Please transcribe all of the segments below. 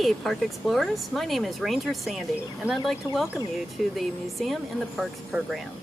Hey Park Explorers, my name is Ranger Sandi and I'd like to welcome you to the Museum in the Parks program.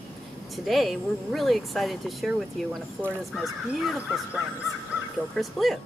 Today we're really excited to share with you one of Florida's most beautiful springs, Gilchrist Blue.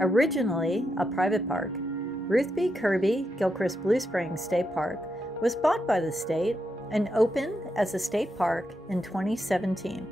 Originally a private park, Ruth B. Kirby Gilchrist Blue Springs State Park was bought by the state and opened as a state park in 2017.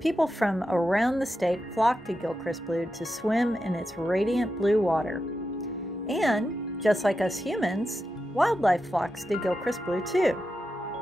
People from around the state flock to Gilchrist Blue to swim in its radiant blue water. And, just like us humans, wildlife flocks to Gilchrist Blue too.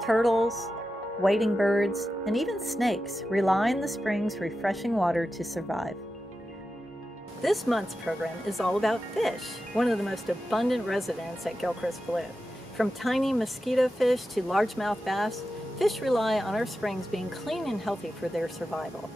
Turtles, wading birds, and even snakes rely on the spring's refreshing water to survive. This month's program is all about fish, one of the most abundant residents at Gilchrist Blue. From tiny mosquito fish to largemouth bass, fish rely on our springs being clean and healthy for their survival.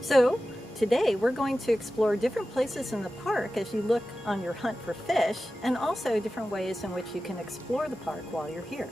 So today we're going to explore different places in the park as you look on your hunt for fish and also different ways in which you can explore the park while you're here.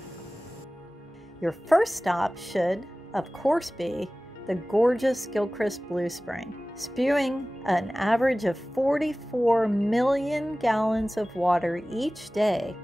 Your first stop should, of course, be the gorgeous Gilchrist Blue Spring, spewing an average of 44 million gallons of water each day.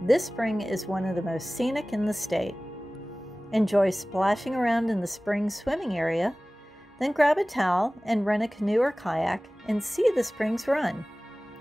This spring is one of the most scenic in the state Enjoy splashing around in the spring swimming area, then grab a towel and rent a canoe or kayak and see the springs run,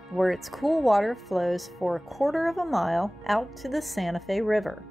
where its cool water flows for a quarter of a mile out to the Santa Fe River.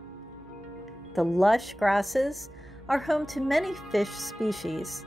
The lush grasses are home to many fish species,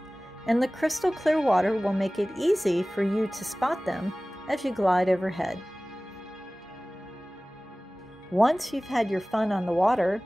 and the crystal clear water will make it easy for you to spot them as you glide overhead. Once you've had your fun on the water,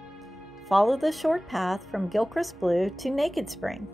Follow the short path from Gilchrist Blue to Naked Spring,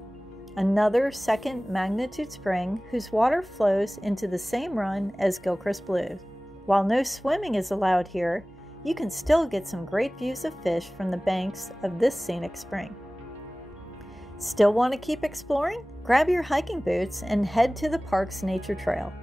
another second magnitude spring whose water flows into the same run as Gilchrist Blue. While no swimming is allowed here, you can still get some great views of fish from the banks of this scenic spring. Still want to keep exploring? Grab your hiking boots and head to the park's nature trail.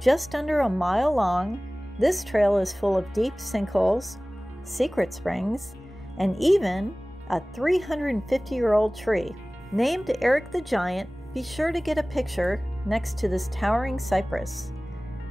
Just under a mile long, this trail is full of deep sinkholes, secret springs, and even a 350 year old tree. Named Eric the Giant, be sure to get a picture next to this towering cypress.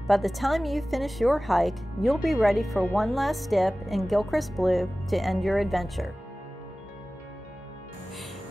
By the time you finish your hike, you'll be ready for one last dip in Gilchrist Blue to end your adventure.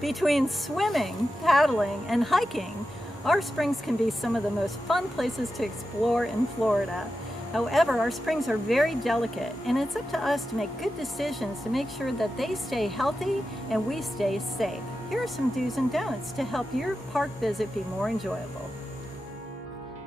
Between swimming, paddling, and hiking, our springs can be some of the most fun places to explore in Florida. However, our springs are very delicate and it's up to us to make good decisions to make sure that they stay healthy and we stay safe. Here are some do's and don'ts to help your park visit be more enjoyable.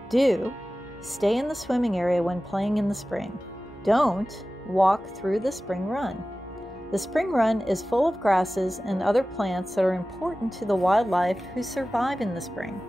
Do stay in the swimming area when playing in the spring. Don't walk through the spring run. The spring run is full of grasses and other plants that are important to the wildlife who survive in the spring.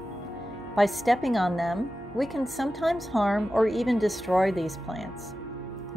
By stepping on them, we can sometimes harm or even destroy these plants.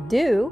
Do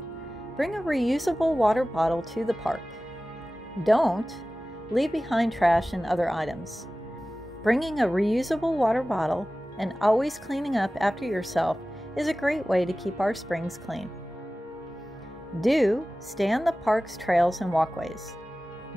bring a reusable water bottle to the park. Don't leave behind trash and other items. Bringing a reusable water bottle and always cleaning up after yourself is a great way to keep our springs clean. Do stay on the park's trails and walkways.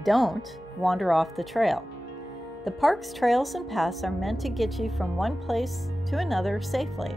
Don't wander off the trail. The park's trails and paths are meant to get you from one place to another safely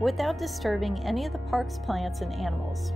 without disturbing any of the park's plants and animals.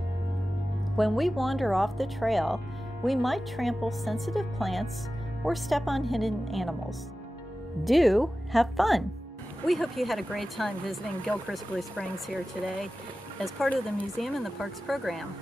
When we wander off the trail, we might trample sensitive plants or step on hidden animals. Do have fun! We hope you had a great time visiting Gilchrist Blue Springs here today as part of the Museum and the Parks program.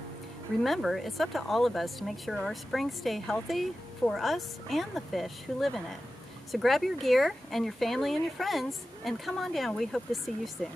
Remember, it's up to all of us to make sure our springs stay healthy for us and the fish who live in it. So grab your gear and your family and your friends and come on down. We hope to see you soon.